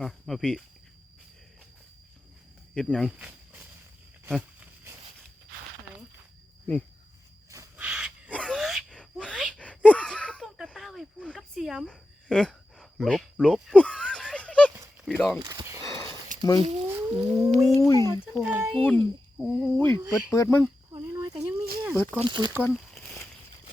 อะมาพี่เฮ็ดหยังไหนนี่ว้ายกระโปรงกระต้าไว้พูนกับเสียมลบลบพี่น้อง มึงโอ้อุ้ยจัพ่องไดพุ่นอุ้ยเปิดเปิดมึงพอน้อยๆแต่ยังมีแห้งเปิดก่อนเปิดก่อน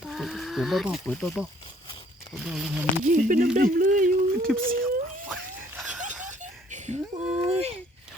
ปลาเปิดเบาๆเปิดเบาๆเบาๆแล้วทำยิงเป็นดำๆเลยอยู่เป็นทิพเสียบโอ้ย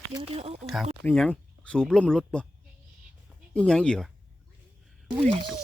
เดี๋ยวเดี๋ยวเอาออกครับนี่หยังสูบลมรถบ่นี่หยังอีกล่ะอุ้ยดอก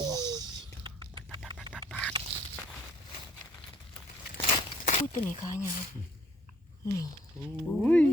อุ้ยตัวนี้ขายังนี่อุ้ย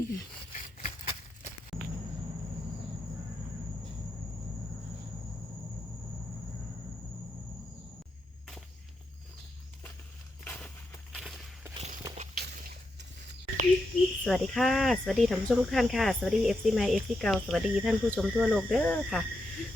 วัสดีค่ะ สวัสดีท่านผู้ชมทุกท่านค่ะ สวัสดี FC ใหม่ FC เก่าสวัสดีท่านผู้ชมทั่วโลกเด้อค่ะ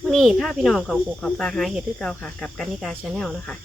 วันนี้ภาพพี่น้องของปู่ขอบปลาหาเห็ดที่เก่าค่ะ กับกันิกาชาแนลนะคะ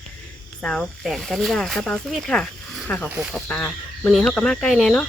สาวแฝงกันิกากระเป๋าสวิตค่ะค่ะของปู่ขอบปลาวันนี้เขาก็มาใกล้แน่เนาะ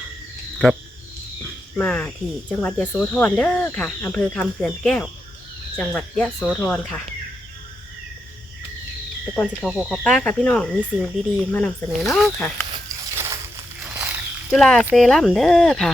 ครับ มาที่จังหวัดยะโสธรเด้อค่ะอำเภอคำเขื่อนแก้ว จังหวัดยะโสธรค่ะแต่ก่อนสิเขาโคเขาป้าค่ะพี่น้องมีสิ่งดีๆ มานำเสนอเนาะค่ะ จุฬาเซรั่มเด้อค่ะ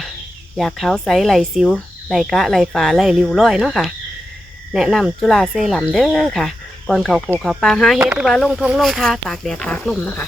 อยากขาวใสไหลสิวไหลกะไหลฝาไหลริ้วร้อยเนาะค่ะ แนะนำจุฬาเซรั่มเด้อค่ะ ก่อนเขาโคเขาปลาหาเฮ็ดหรือว่าลงทงลงทาตากแดดตากลมเนาะค่ะ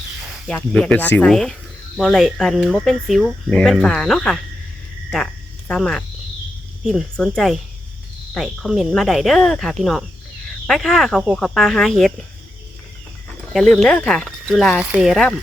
อยากเปียกบ่เป็นอยากสิวใสบ่ไหลอันบ่เป็นสิวแม่บ่นเป็นฝาเนาะค่ะกะสามารถพิมพ์สนใจใส่คอมเมนต์มาได้เด้อค่ะ พี่น้องไปค่ะเขาโคเขาปลาหาเห็ดอย่าลืมเด้อค่ะ จุฬาเซรั่ม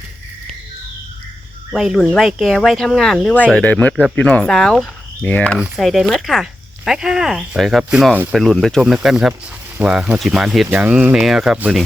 วัยรุ่นวัยแก่วัยทำงานหรือวัยใส่ไดเมดครับพี่น้องสาวเมียนใส่ได้เมดค่ะ ไปค่ะไปครับพี่น้องไปลุ่นไปชมนักกันครับ ว่าเฮาสิมานเฮ็ดหยังแหน่ครับมื้อนี้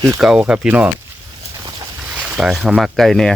คือเก่าครับพี่น้องไปเฮามาใกล้แหน่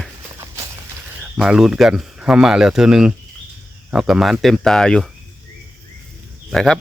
มาลุ้นกันเฮามาแล้วเทื่อนึงเฮากับมานเต็มตาอยู่ไปครับ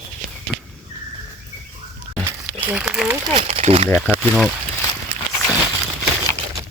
เดี๋ยวจะน้องค่ะตูมแรกครับพี่น้อง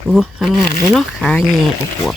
โอ้ทำงานเลยเนาะขาแง่อวบ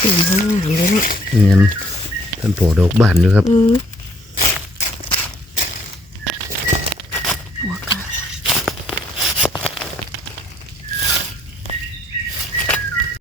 ๆตื่นทำงานเลยเนาะเมียนท่านโผดอกบานอยู่ครับอืมหัวกะ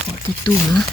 หัวจะตุ่มนะ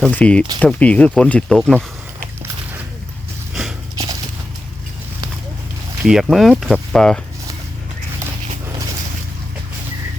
ทั้งปีทั้งปีคือฝนสิตกเนาะเปียกหมืดกับปลา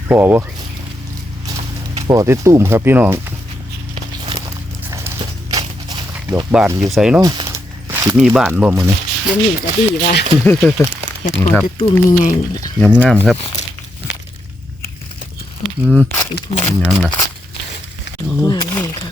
พอวะ พอที่ตุ่มครับพี่น้อง ดอกบานอยู่ใส่เนาะสิมีบ้านบ่มือนี่บ่มีจะดีว่ะอยากนี่ขอครับจะตุ่มยังไงงามงามๆครับอืมไอ้พวกเป็นหยังล่ะดอกงามเลยค่ะ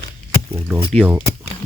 ปลูกดอกเดียว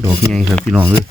ดอกใหญ่ครับพี่น้องเลย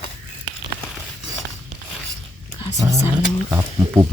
ขาสั้นๆเลยครับปุ่ม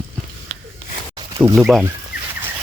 ตุ่มหรือบ้าน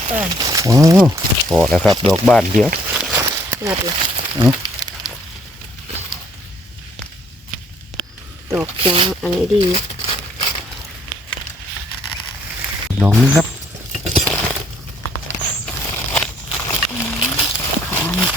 เปิ้นว้าวพอแล้วครับ ดอกบ้านเดียว งัดเลยเอ้าดอกจังอันนี้ดีดอกนี้ครับขาเนี่ย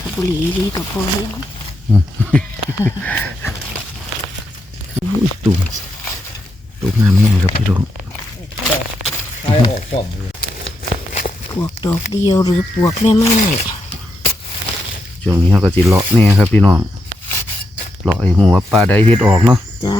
ขาบุหรี่ดีก็พอแล้วอุ้ยตุ่มตุ่มงามแน่ครับพี่น้องปวกดอกเดียวหรือปวกแม่ไม้ ช่วงนี้เขาก็จิเลาะแน่ครับพี่น้องเลาะไอ้หัวปลาได้เฮ็ดออกเนาะจ้า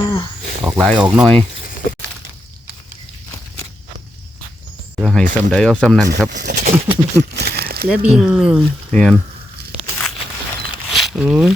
ออกหลายออกหน่อยจะให้ซ้ำใดเอาซ้ำนั่นครับเหลือบิงหนึ่งเนียนโอ้ย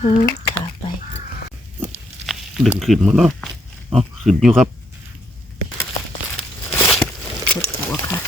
หือขาไป ดึงขึ้นหมดเนาะเอาขึ้นอยู่ครับ เฮ็ดปวกค่ะ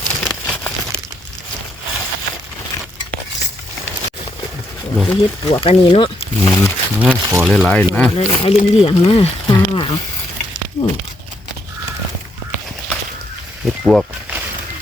ปวกไป เฮ็ดปวกอันนี้เนาะเนียนมาขอหลายๆนะเลยไอ้เหลี่ยงๆนะหางหวาวเฮ็ดปวก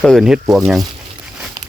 เอิ้นเฮ็ดปวกหยัง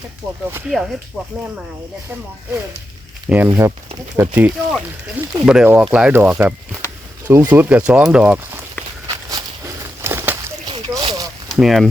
เฮ็ดปวกดอกเขี้ยวเฮ็ดปวกแม่ไม้แล้วแต่มองเอิญเนียนครับกะทิโจนเป็นบ่ได้ออกหลายดอกครับ สูงสุดกับสองดอกเมียน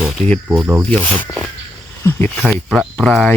ตัวที่เห็ดปวกดอกเดียวครับ เห็ดไข่ประปราย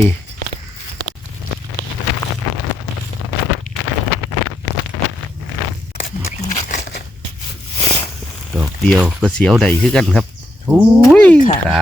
ดอกเดียวก็เสียวใดคือกันครับอุ้ยค่ะขา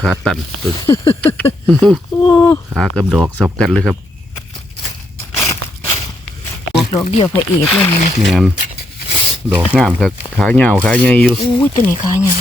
ขาตันตัวโอ้ขากับดอกสับกันเลยครับดอกเดียวพระเอกเลยนี่แมนดอกงามครับขาเหงาขาใหญ่อยู่อู้ตัวนี้ขาเนี่ย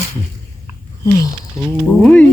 นี่อุ้ย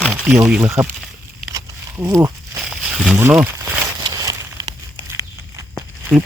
ดอกเดียวอีกแล้วครับโอ้ถึงพนเนาะ อึ๊บ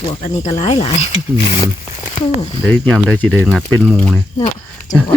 ปวกอันนี้ก็หลายหลายอืมๆอืมได้ยามได้จิได้งัดเป็นหมูเนี่ยเนาะจะว่า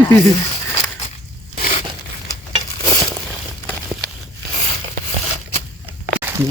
โอ้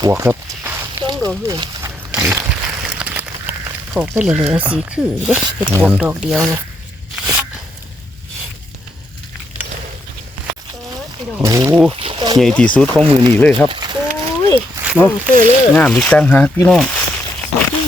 ปวกครับต้องดอกหือปอกไปเหลือๆสีคือเด้เป็นปวกดอกเดียวนะ โอ้ใหญ่ที่สุดของมือนี่เลยครับอุ้ยเนาะเจอเลยงามอีกตั้งหากพี่น้อง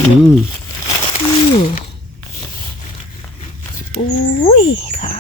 อืมอืมอุ้ยค่ะ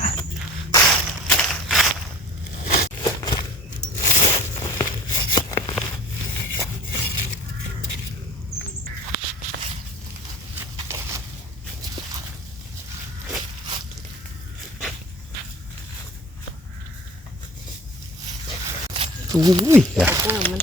อุ้ยอยากอ้าวมัน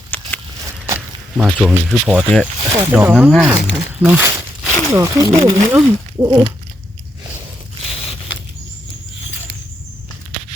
มาช่วงนี้คือพอเนี่ยปวดอกงามๆเนาะดอกให้ดูเนาะโอ้โห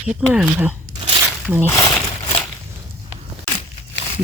เฮ็ดงามค่ะมานี่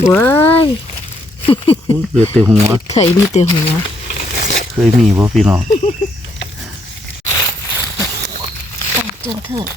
เว้ยอุ๊ยเหลือแต่หัวไข่มีแต่หัวเคยมีบ่พี่น้องตั้งจนเถิด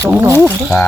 สองดอกกันเด้ขา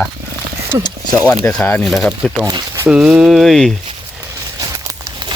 สะอ่อนแต่ขานี่แหละครับพี่ต้อง เอ้ย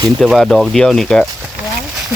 เห็นแต่ว่าดอกเดียวนี่ก็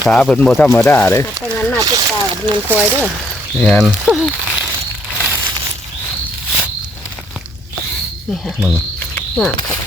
ขาเพิ่นบ่ธรรมดาเด้ไปงั้นมาติดตากับเงินควายเด้องั้นนี่ค่ะมึงงามครับ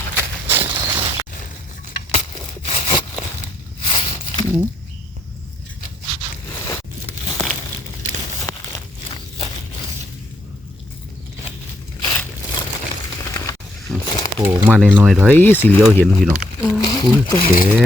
มาในน้อยๆเถอยสิเหลียวเห็นพี่น้องอืมอุ้ยแต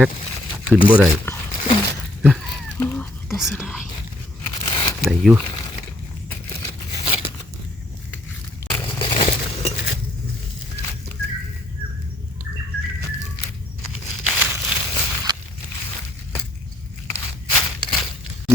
กขึ้นบ่ได้แต่เสียดายได้อยู่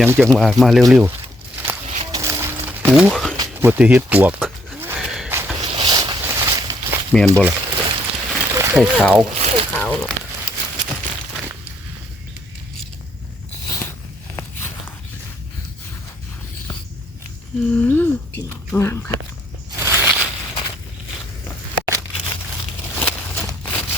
ยังจังมามาเร็วๆอู้วัตเฮ็ดปวกเมียนบ่ล่ะ ไข่ขาวไข่ขาวเนาะอืมพี่น้องงามครับ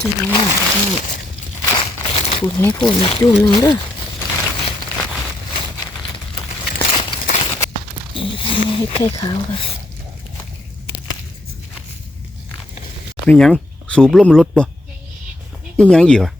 จุดงามนี่พูดไม่พูดนจุ่มหนึ่งเด้อให้ไข่ขาวค่ะ นี่หยังสูบลมรถบ่นี่หยังอีกล่ะ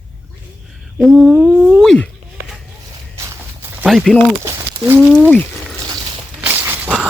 อุ้ยไปพี่น้องอุ้ยปา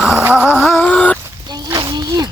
ดยังเหี้ยยังเหี้ย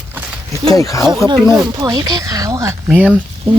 เห็ดไข่ขาวครับพี่น้องเริ่มพอเฮ็ดไข่ขาวค่ะเมียนอุ้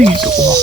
ยดอก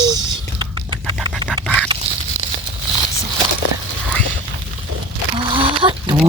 โอ้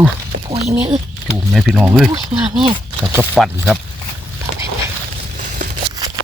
โอ้ยแม่อึดจูมแม่พี่น้องเอ้ยโอ้ยงามเนี่ยแล้วก็ปั่นครับ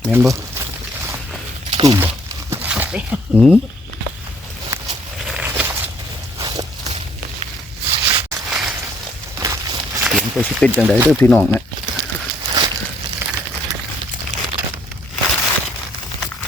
เมนบ่ตุ่มบ่หืมสียงไปสิเป็นจังไดเด้อพี่น้องนะ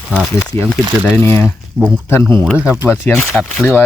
ภาพเลยเสียงเป็นจังไดเนี่ยบงท่านหูเลยครับ ว่าเสียงสัตว์หรือว่า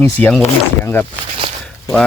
มีเสียงบ่มีเสียงครับ ว่า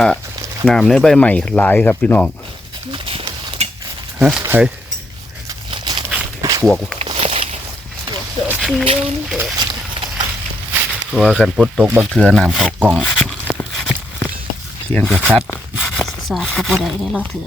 น้ำในใบใหม่หลายครับพี่น้องฮะเฮ้ยปวก เสือเขียวนี่เด้อว่ากันพดตกบางเทือน้ำเขากล่องเสียงกระคัดสาดกับบ่ได้ได้เราถือ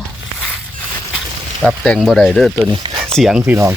ปรับแต่งบ่ได้เด้อตัวนี้ เสียงพี่น้อง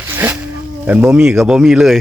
อันบ่มีกับบ่มีเลย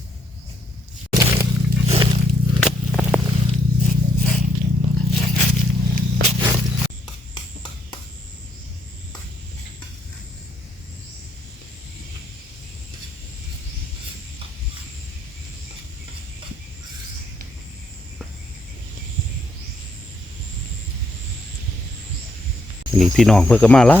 นี่พี่น้องเพื่อก็มาหลา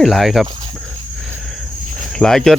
ยหลายครับ หลายจด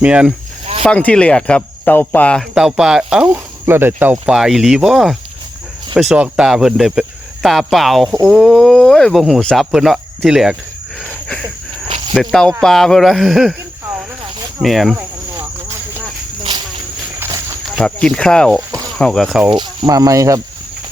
เมียนฟังที่แรกครับ เตาปลาเตาปลาเอ้าเราได้เตาปลาอีหลีบ่ไปซอกตาเพิ่นได้ไปตาเปล่า โอ้ยบ่หูซับเพิ่นเนาะที่แรกได้เตาปลาเพิ่นว่ากินเขานะคะเฮ็ดแม่นไปข้างนอกนะคะคือว่าเบิ่งมันผักกินข้าวเฮากับเขาวมาใหม่ครับ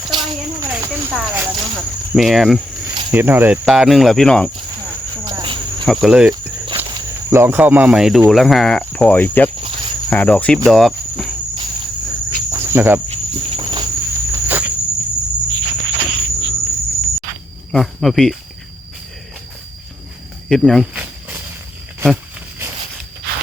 แต่ว่าเห็นอะไรเต็มตาแล้วล่ะเนาะค่ะแม่น เห็นเฮาได้ตาหนึงแล้วพี่น้องเพราะว่าเขาก็เลย ลองเข้ามาใหม่ดูแล้วหาพออีกจักหาดอกซิบดอกนะครับอะมาพี่เฮ็ดหยัง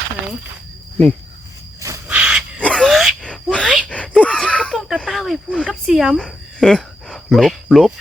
ไหนนี่ว้ายฉันก็ป้องกระต้าไว้พูนกับเสียมลบลบ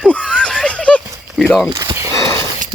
พี่น้อง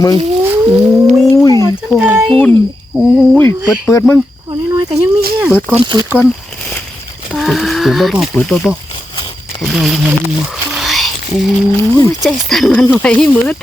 มึงอุ้ยขอจังพ่อได้พุ่นอุ้ยเปิดเปิดมึงพอน้อยๆก็ยังมีแห้งเปิดก่อนเปิดก่อนป้าเปิดเบาๆเปิดเบาๆเบาๆแล้วทำยังไงอุ้ยโอ้ยใจสั่นมันไหวมืด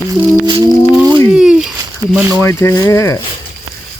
อุ้ยคือมันน้อยแท้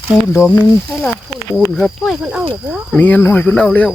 ปูนดอกหนึงให้เหรอพูนปูนครับห้อยเพิ่นเอาเหรอพ่อเมียน้อยเพิ่นเอาแล้ว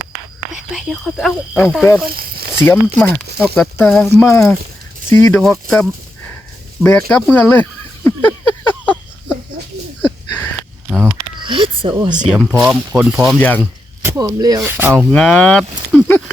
ไปไปเดี๋ยวค่อยไปเอาเอาตแป๊บก่อนเสียมมาเอากระตามา สีดอกกับแบกกลับเมื่อนเลย เอาเฮ็ดสะอ่อนเสียมพร้อมคนพร้อมยัง หอมเร็วเอางัด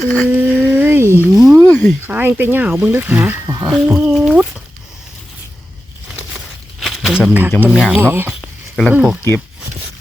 เอ้ยอุ้ยขายังแต่เหงาเบิ่งเด้อขาปูดสำนีจะมันงามเนาะกำลังพวกเก็บ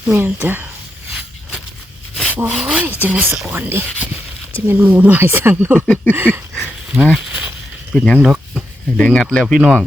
แม่นจ้ะ โอ้ยจะไม่สะอ่อนดิจะเป็นหมูหน่อยสั่งเนาะนะเป็นหยังดอก ได้งัดแล้วพี่น้อง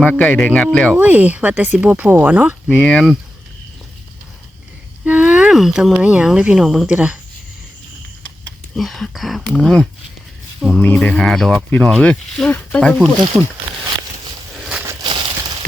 มาใกล้ได้งัดแล้วโอ้ยว่าแต่สิบัวพอเนาะเมียนน้ำตะเมือหยังเลยพี่น้องเบิ่งติล่ะเนี่ยขาเบิ่งอืมมึงนี่ได้หาดอกพี่น้องเอ้ยเนาะไปเบิ่งพุ่นไปพุ่น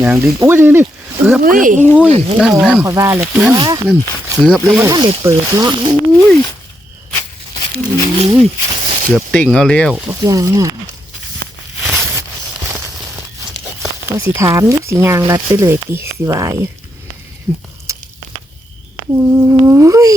อย่างดีอุ้ยนี่นี่เกือบอุ้เกืยอบอุ้ยนั่นนั่นขอยว่าเลยนั่นว่านั่นเกือบเลแต่ยว่าท่านได้เปิดเนาะอุ้ยอุ้ยเกือบติ่งเอาแล้วบอกอย่างเนี่ย ว่าสิถามอยุสิยางรัดไปเลยติสิวายอุ้ย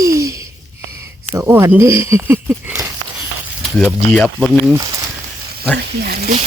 สะอ่อนดิเกือบเหยียบบางนึงยางดิ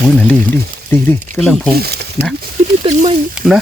อุ้ยนั่นดิดิดิดิกำลังพงนะนี่เป็นไม้นะ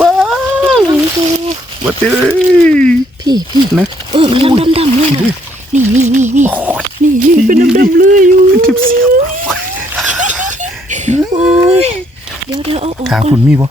ว้าววัดเอ้ยพี่พี่นะเออกำลังดำๆเลยนะนี่นี่นี่นี่นี่นี่เป็นดำๆเลยอยู่ ทิพเสียว โอ้ยเดี๋ยวเดี๋ยวเอาออกขาก่อคุนณมีบ่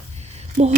โอ้โห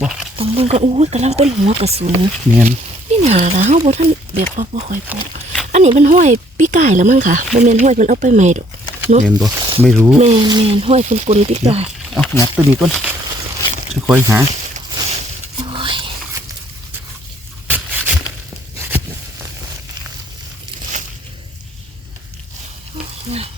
บ่ต้องเบิ่งกันอู้ยกำลังเป็นหัวกระสุนเมียนนี่หนาละเฮาบ่ท่านแบบว่าบ่ค่อยพออันนี้มันห้อยปีกายแล้วมั้งค่ะบ่แม่นห้อยเพิ่นเอาไปใหม่ดอกเนาะเมียนบ่ไม่รู้แม่นแม่นห้อยเพิ่นปนปีกายเอางัดตัวนี้ก่อนจะคอยหา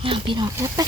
งามพี่น้องเอาไป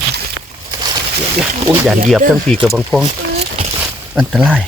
โอ้ยอย่าเหยียบทั้งปีกับบางฟองอันตราย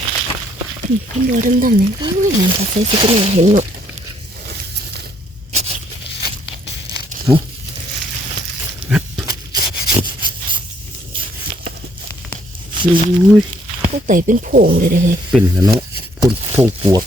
นี่เพิ่นดูดำๆนี่อ้าวนี่มันใส่สิเป็นเห็นเนาะอุ้ยพวกไตเป็นโผงเลยเด้อเป็นแล้วเนาะพุ่นพงปวก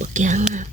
บักยางอะ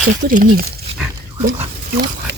เจ้าก็ ได้ยินบ่บ่บ่ค่ะ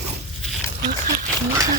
บ่ค่ะ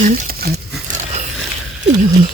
นั่นนี่มัน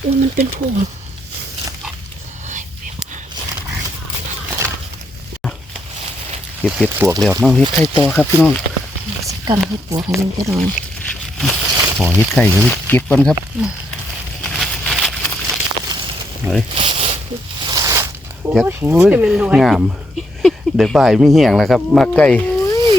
โอ้ยมันเป็นพวงเก็บเก็บปวกแล้วมาเฮ็ดไข่ต่อครับพี่น้องสิกำให้ปวกให้มันจะหน่อยขอเฮ็ดไข่ก็ไปเก็บก่อนครับเฮ้ย โอ้จักยโอ้ยให้มันหน่อยงาม เดี๋ยวบ่ายมีแห้งแล้วครับ มาใกล้โอ้ย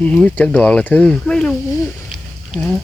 อุ้ยจักดอกละเธอไม่รู้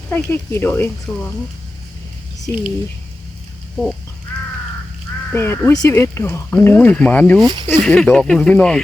ได้แค่กี่ดอกเองสองสี่หกแปดอุ้ยสิบเอ็ดดอกอุ้ยหมานอยู่สิบเอ็ดดอกคุณพี่น้อง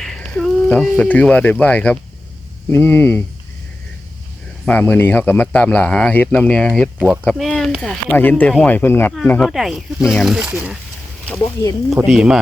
เนาะก็ถือว่าเดี๋ยวบ่ายครับ นี่ มามื้อนี้เขาก็มาตามล่าหาเฮ็ดน้ำเนี่ยเฮ็ดปวกครับแม่นจ้ะมาเห็นแต่ห้อยเพิ่นงัดนะครับเขาได้คือเมีเพิ่ยนนไปสินะเขาบอกเห็นพอดีมา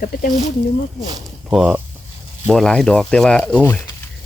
ก็ไปจังบุญอยู่มาพอพอบ่หลายดอกแต่ว่า โอ้ย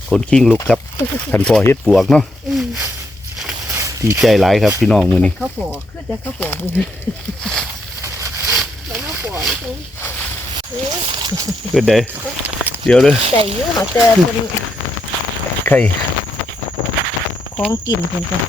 ขนคิงลุกครับคันพอเฮ็ดปวกเนาะอืมดีใจหลายครับพี่น้องมื้อนี้เขาพอคือจะเขาพอแล้วเขาพอจังเอ้ยเป็นไดเดี๋ยวเด้อใจอยู่หาแต่เพิ่นไข่ของกินเพิ่นจ้ะ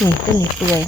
นี่ต้นนี้ตัวย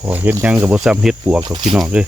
พอเฮ็ดยังก็บ่ซ้ำเฮ็ดปวกกับพี่น้องเด้ย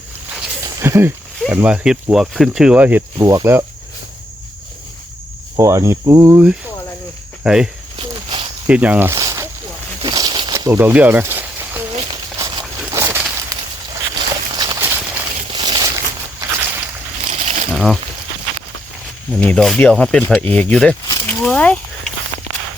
กันว่าเฮ็ดปวกขึ้นชื่อว่าเฮ็ดปวกแล้วพออันนี้อุ้ยไอ้เฮ็ดยังอะดอกดอกเดียวนะเอ้ยเอาอันนี้ดอกเดียวครับเป็นพระเอกอยู่เด้โว้ย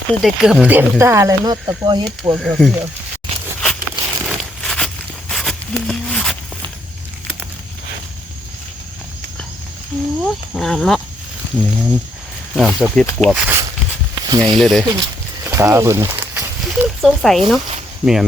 มันได้เกือบเต็มตาเลยเนาะแต่พอเฮ็ดปวกดอกเดียว เดียวโอ้ยงามเนาะนี่งามจะเฮ็ดปวกใหญ่เลยเด้ขาเพิ่นสงสัยเนาะเมียน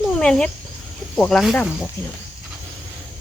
โมแมนเฮ็ดเฮ็ดปวกหลังดำบ่พี่น้อง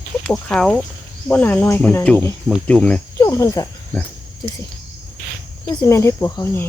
เฮ็ดปวกขาวบ่หนาน้อยขมึงนาดจุ่มนี้มึงจุ่มเนี่ยจุ่มเพิ่นก็นะจังซี่คือสิแม่นเฮ็ดปวกเขาใหญ่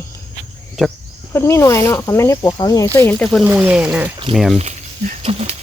จักเพิ่นมีหน่วยเนาะเขาแม่นเฮ็ดปวกเขาใหญ่เคยเห็นแต่เพิ่นหมู่ใหญ่อะนะเมียน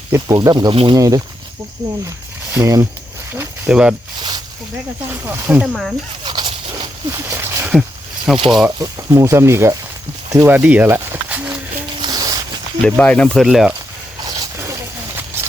เฮ็ดปวกดำกับหมูใหญ่เด้อปวกแม่นบ่เมียนแต่ว่าปวกได้ก็สร้างก็เขาแต่หมานเฮาพอหมูซ้ำนี่ก็ถือว่าดีแล้วล่ะได้บายน้ำเพิ่นแล้ว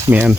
เมียน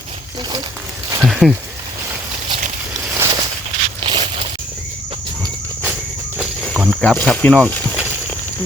ก่อนกลับครับพี่น้อง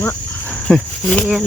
วะแม่น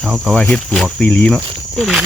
เอาก็ว่าเฮ็ดปวกตีหลีเนาะ เป็นหยัง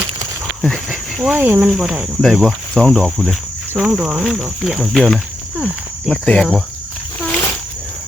โอ้ยมันบ่ได้ดอกได้บ่สองดอกพุ่นเลยสองดอกดอกเดียวดอกเดียวนะอะมันแตกบ่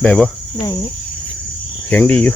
ได้บ่ได้แข็งดีอยู่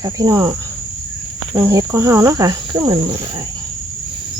ค่ะพี่น้องเบิ่งเฮ็ดของเฮาเนาะค่ะคือเหมือนมืออ้าย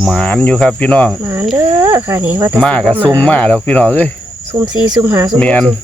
หมานอยู่ครับพี่น้องหมานเด้อค่ะนี่ว่าแต่มากับบ่ซุ่มมาแล้วพี่น้องเอ้ยซุ่ม4ซุ่ม5ซุ่มแม่6นซุ่ม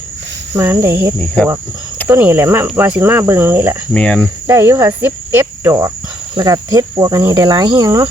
8หมานได้เฮ็ดนี่คปรับวกตัวนี้แหละมาว่าสิมาเบิ่งนี่แหละเมียนได้อยู่ค่ะ11ดอก แล้วก็เฮ็ดปวกอันนี้ได้หลายแฮงเนาะ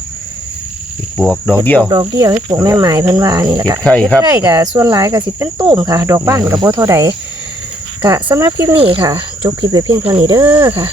ปวกดอกเดียว ดอกเดียวเฮ็ดปวกแม่หมายเพิ่นว่านี่แหละเฮ็ก็ดไข่ครับเฮ็ดไข่ก็ส่วนหลายก็สิเป็นตุ้มค่ะ ดอกบ้านก็บ่เท่าใดก็สำหรับคลิปนี้ค่ะ จบคลิปไปเพียงเท่านี้เด้อค่ะ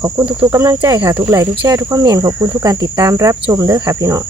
ขอบคุณทุกๆกำลังใจค่ะ ทุกไลค์ทุกแชร์ทุกคอมเมนต์ขอบคุณทุกการติดตามรับชมเด้อค่ะพี่น้อง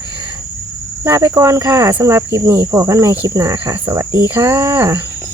ลาไปก่อนค่ะสำหรับคลิปนี้พบกันใหม่คลิปหน้าค่ะ สวัสดีค่ะ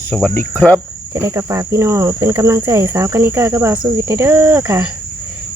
สวัสดีครับ จะได้กระฝากพี่น้องเป็นกำลังใจให้สาวกานิกากระบาวสุวิทย์ในเด้อค่ะ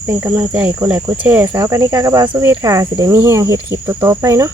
เป็นกำลังใจกดไลค์กดแชร์สาวกานิกากระบาวสุวิทย์ค่ะ สิได้มีแห้งเฮ็ดคลิปต่อๆไปเนาะ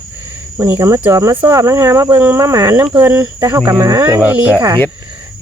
วันนี้ก็มาจอบมาสอบนะคะมาเบิ่งมาหมานน้ำเพลินแต่เฮากับหมาแต่ว่าอีหลีก็ค่ะเฮ็ด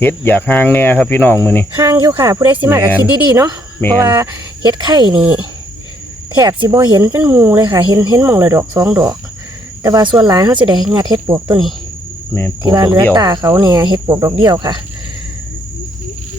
เฮ็ดอยากห่างแน่ครับพี่น้องมื้อนี้ห่างอยู่ค่ะ ผู้ใดสิมาก็แม่นคิดดีๆเนาะแม่นเพราะว่าเฮ็ดไข่นี่แทบสิบ่เห็นเป็นหมู่เลยค่ะ เห็นเห็นหมองละดอกสองดอก แต่ว่าส่วนหลายเฮาสิได้งัดเฮ็ดปวกตัวนี้แม่นปวที่กว่าดอกเหลือเดียวตาเขาเนี่ยเฮ็ดปวกดอกเดียวค่ะ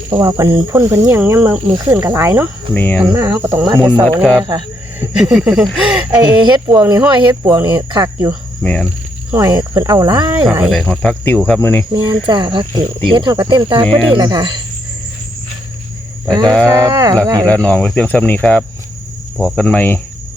เพราะว่าเพิ่นพ่นเพิ่นยังเนี่ยามมือมือขึ้นก็หลายเนาะแม่หันนมาเขาก็ต้องมามุแต่นเสาหมดเนี่ครัยบค่ะไอเฮ็ดปวงนี่ห้อยเฮ็ดปวงนี่คักอยู่แม่นห้อยเพิ่นเอาหลายคหรับลายอะไรฮอดพักติ้วครับมื้อนี้ แม่นจ้าพักติ๋วติ๋ว เฮ็ดเฮาก็เต็มตาแม่นพอดีแหละค่ะ ไปครับลาพี่ละน้องไว้เพียงซ้ำนี้ครับพอกันใหม่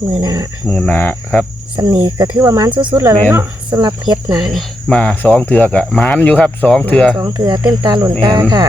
มือหนามือหนาครับ สำนีก็ถือว่ามันสุดๆแล้วล่ะแม่นเนาะสำหรับเฮ็ดหนานี่มาสองเถือกะหมานอยู่ครับสองเถือ สองเถือเต็มตาหล่นตาแม่น ค่ะ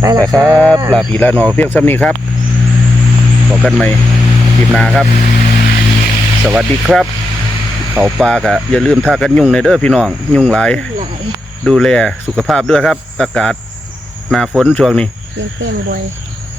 ไปไปละคค่ะรับลาพี่ละน้องเพียงซ้ำนี้ครับพอกันใหม่คลิปหน้าครับ สวัสดีครับ เขาปลากะอย่าลืมท่ากันยุงในเด้อพี่น้อง ยุงหลาย หลายดูแลสุขภาพด้วยครับ อากาศหนาฝนช่วงนี้เพียงเต็มบ่อย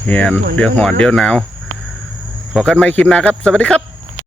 เฮียนเดี๋เดี๋ยยววหหออนนเดี๋ยวหนาวพอกันไม่คลิปหน้าครับ สวัสดีครับ